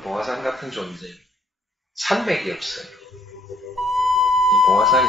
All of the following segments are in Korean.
보면 봉화산 같은 존재, 산맥이 없어요. 이 봉화산이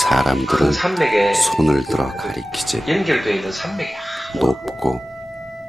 사람들은 큰 산맥에 손을 들어 가리키지 연결되어 있는 산맥이 높고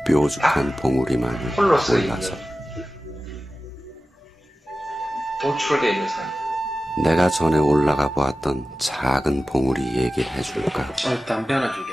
뾰족한 봉우리만을 홀로 서 있는 골라서 도출되어 있는 산. 내가 전에 올라가 보았던 작은 봉우리 얘기를 해줄까? 어, 담배 하나 주게.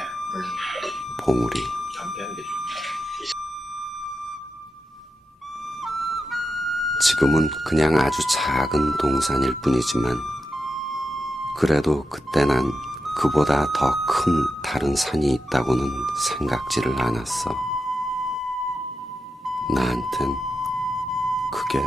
봉우리 담배 한대 줘. 지금은 그냥 아주 작은 동산일 뿐이지만 그래도 그때 난 그보다 더 큰 다른 산이 있다고는 생각지를 않았어. 나한텐 그게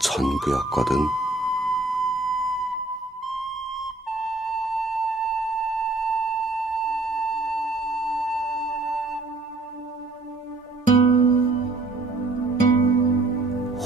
전부였거든.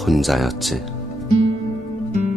혼자였지.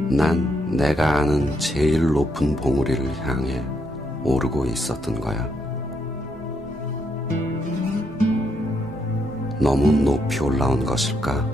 난 내가 아는 제일 높은 봉우리를 향해 오르고 있었던 거야. 너무 높이 올라온 것일까?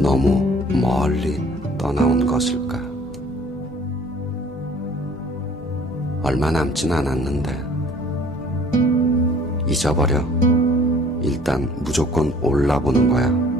너무 멀리 떠나온 것일까? 얼마 남진 않았는데, 잊어버려. 일단 무조건 올라보는 거야.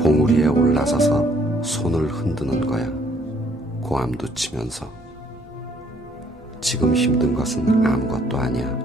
봉우리에 올라서서 손을 흔드는 거야. 고함도 치면서. 지금 힘든 것은 아무것도 아니야.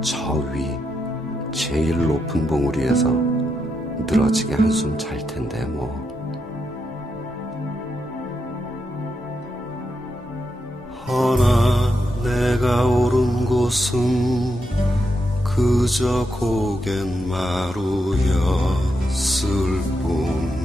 저 위, 제일 높은 봉우리에서 늘어지게 한숨 잘 텐데, 뭐. 허나 내가 오른 곳은 그저 고갯마루였 을뿐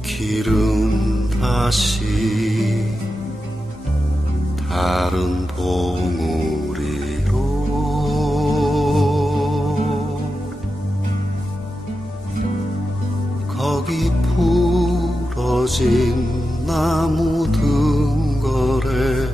길은 다시 다른 봉우리로 거기 부러진 나무 등걸에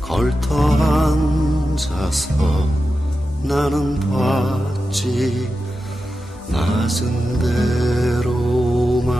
걸터 앉아서 나는 봤지. 낮은 대로만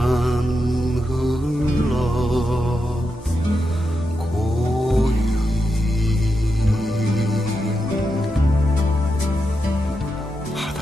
흘러 고인 바다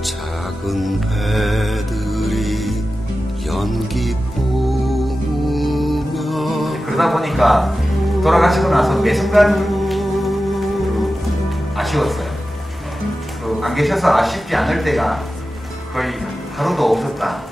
작은 배 그러다 보니까 돌아가시고 나서 매 순간 그 아쉬웠어요. 그 안 계셔서 아쉽지 않을 때가 거의 하루도 없었다.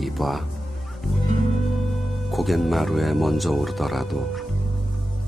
이봐. 고갯마루에 먼저 오르더라도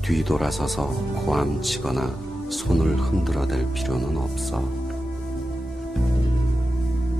뒤돌아서서 고함 치거나 손을 흔들어댈 필요는 없어.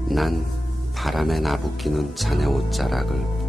난 바람에 나부끼는 자네 옷자락을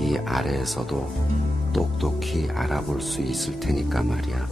이 아래에서도 똑똑히 알아볼 수 있을 테니까 말이야.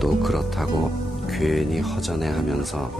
또 그렇다고 괜히 허전해 하면서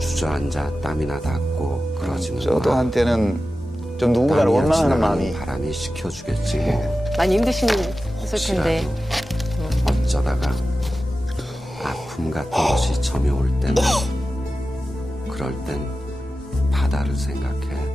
주저앉아 땀이나 닦고 그러지는 저도 마. 한때는 좀 누군가를 원망하는 마음이 바람이 식혀주겠지 뭐. 많이 힘드셨을 텐데. 어쩌다가 아픔 같은 것이 점여올 때는 그럴 땐 바다를 생각해.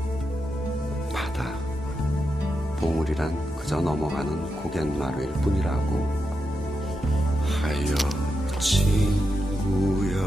봉우리란 그저 넘어가는 고갯마루일 뿐이라고. 하여 친구야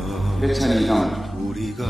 회찬이 형, 우리가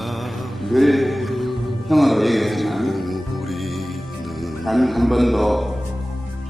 늘 형으로 얘기했지만 우리는 단한 번도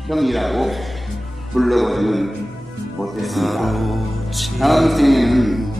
형이라고 불러보지는 못했습니다. 다음 생에는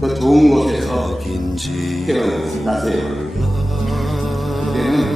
더 좋은 곳에서 태어나세요. 그때는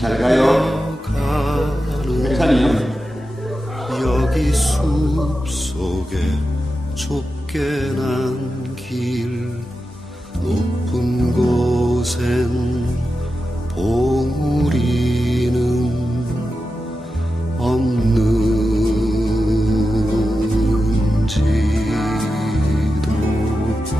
잘 가요. 형. 여기 숲 속에 좁게 난길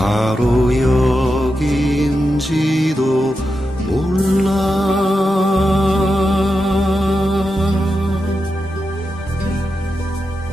바로 여기인지도 몰라.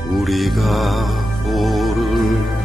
우리가 오를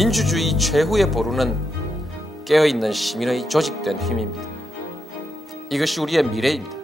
민주주의 최후의 보루는 깨어있는 시민의 조직된 힘입니다. 이것이 우리의 미래입니다.